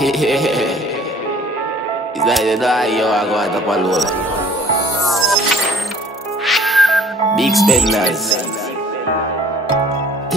It's like the die yo, I go out up alone. Big spenders.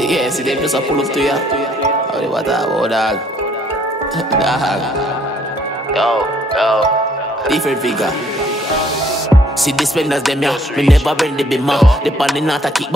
Yeah, see them just a pull up to ya. How they what about dog? Dog. Yo, yo. Different figure. See the spenders them ya, me never bend the bimmer. The pan not a kick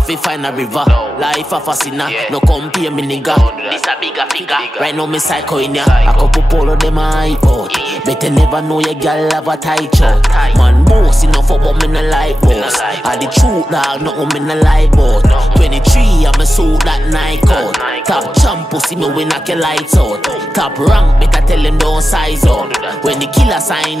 to find a river. Life a fascina, no compare me nigga. This a bigger figure. Right now me psycho in ya, a couple polo them a out. Better never know your girl have a tight shot. Man boss enough for but me no like boss. I the truth dog, no me no like boss. 23 I'm a suit that night out. Top champ pussy me we knock your lights out. Top rank better tell them don't size out. When the killer sign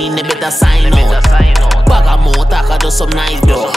in, they better sign out. Bag of more talk, I do some nice bro.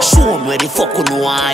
Show 'em where the fuck you know I.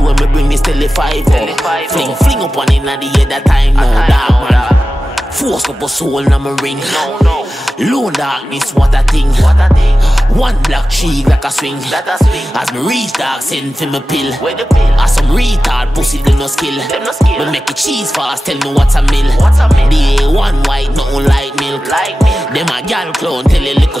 Anyway me bring this tele five eh. up. Fling fling up on in the head that time no dark man. Force up a soul in my ring. No, no. Lone darkness, what a thing. What a thing. One black cheek like a swing. That a swing. As me reach dark, send for me pill. Where the pill? As some retard pussy, them no skill. Them no skill. Me make it cheese fast, tell me what's a mill. What's a mill? The A1 white, nothing like milk. Like milk. Them a gal clown, tell you little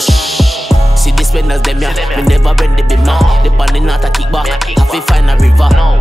shh. See the spenders them ya, me never bend the bim No. now. The band not a kick back, Me a kick have to find a river. No.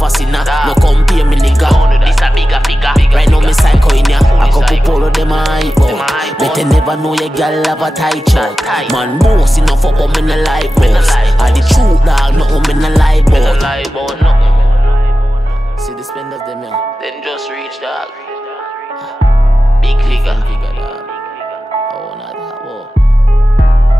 A fascina, Nah. no compare me nigga. Don't do that. This a bigger figure. Right now me psycho in ya, a couple polo them a hype Them out. hype Better never know your gal have a tight shot. Man boss enough up, but me no like boss. I the truth dog, nothing me no boss. lie nothing. See the spenders them ya. Then just reach dog.